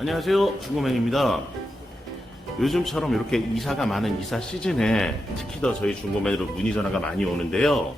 안녕하세요. 중고맨입니다. 요즘처럼 이렇게 이사가 많은 이사 시즌에 특히 더 저희 중고맨으로 문의 전화가 많이 오는데요.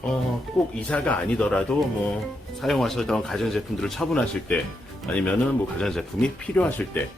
어, 꼭 이사가 아니더라도 뭐 사용하셨던 가전제품들을 처분하실 때 아니면은 뭐 가전제품이 필요하실 때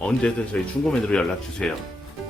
언제든 저희 중고맨으로 연락주세요.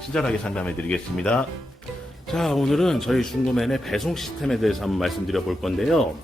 친절하게 상담해 드리겠습니다. 자 오늘은 저희 중고맨의 배송 시스템에 대해서 한번 말씀드려 볼 건데요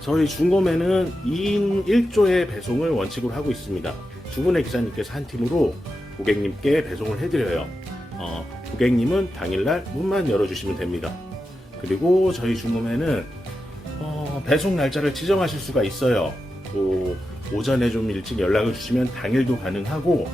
저희 중고맨은 2인 1조의 배송을 원칙으로 하고 있습니다. 두 분의 기사님께서 한 팀으로 고객님께 배송을 해드려요. 어, 고객님은 당일날 문만 열어주시면 됩니다. 그리고 저희 중고맨은 어, 배송 날짜를 지정하실 수가 있어요. 또 오전에 좀 일찍 연락을 주시면 당일도 가능하고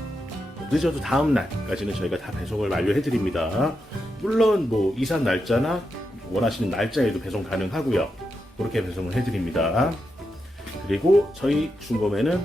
늦어도 다음 날까지는 저희가 다 배송을 완료해 드립니다. 물론 뭐 이사 날짜나 원하시는 날짜에도 배송 가능하고요. 그렇게 배송을 해드립니다. 그리고 저희 중고매는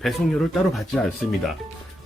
배송료를 따로 받지 않습니다.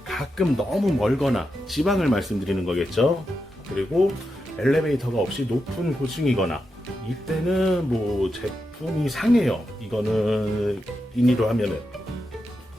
가끔 너무 멀거나 지방을 말씀드리는 거겠죠. 그리고 엘리베이터가 없이 높은 고층이거나 이때는 뭐 제품이 상해요. 이거는 인위로 하면은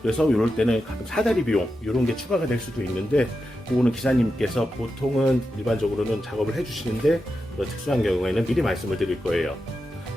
그래서 이럴 때는 가끔 사다리 비용 이런 게 추가가 될 수도 있는데 그거는 기사님께서 보통은 일반적으로는 작업을 해주시는데 특수한 경우에는 미리 말씀을 드릴 거예요.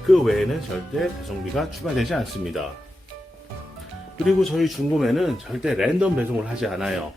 그 외에는 절대 배송비가 추가되지 않습니다. 그리고 저희 중고매는 절대 랜덤 배송을 하지 않아요.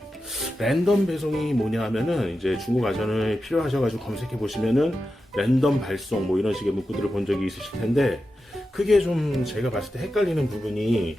랜덤 배송이 뭐냐 하면은 이제 중고 가전을 필요하셔가지고 검색해 보시면은 랜덤 발송 뭐 이런 식의 문구들을 본 적이 있으실 텐데 그게 좀 제가 봤을 때 헷갈리는 부분이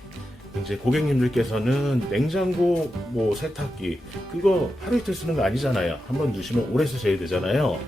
이제 고객님들께서는 냉장고 뭐 세탁기 그거 하루 이틀 쓰는 거 아니잖아요. 한번 두시면 오래 쓰셔야 되잖아요.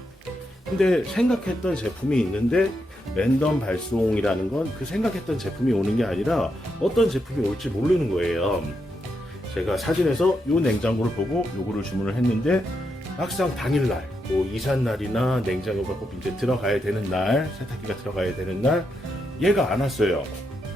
근데 생각했던 제품이 있는데 랜덤 발송이라는 건 그 생각했던 제품이 오는 게 아니라 어떤 제품이 올지 모르는 거예요. 제가 사진에서 요 냉장고를 보고 요거를 주문을 했는데 막상 당일날 뭐 이삿날이나 냉장고가 꼭 이제 들어가야 되는 날 세탁기가 들어가야 되는 날 얘가 안 왔어요.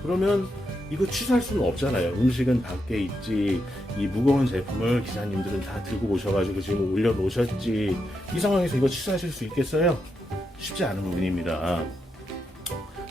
그러면 이거 취소할 수는 없잖아요. 음식은 밖에 있지. 이 무거운 제품을 기사님들은 다 들고 오셔가지고 지금 올려놓으셨지. 이 상황에서 이거 취소하실 수 있겠어요? 쉽지 않은 부분입니다.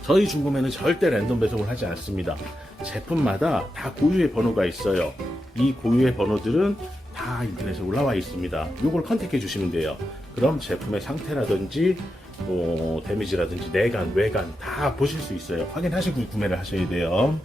저희 중고매는 절대 랜덤 배송을 하지 않습니다. 제품마다 다 고유의 번호가 있어요. 이 고유의 번호들은 다 인터넷에 올라와 있습니다. 이걸 컨택해 주시면 돼요. 그럼 제품의 상태라든지 뭐 데미지라든지 내관, 외관 다 보실 수 있어요. 확인하시고 구매를 하셔야 돼요.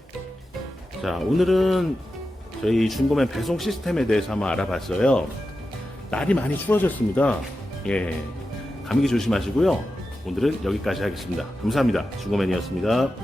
자, 오늘은 저희 중고맨 배송 시스템에 대해서 한번 알아봤어요. 날이 많이 추워졌습니다. 예. 감기 조심하시고요. 오늘은 여기까지 하겠습니다. 감사합니다. 중고맨이었습니다.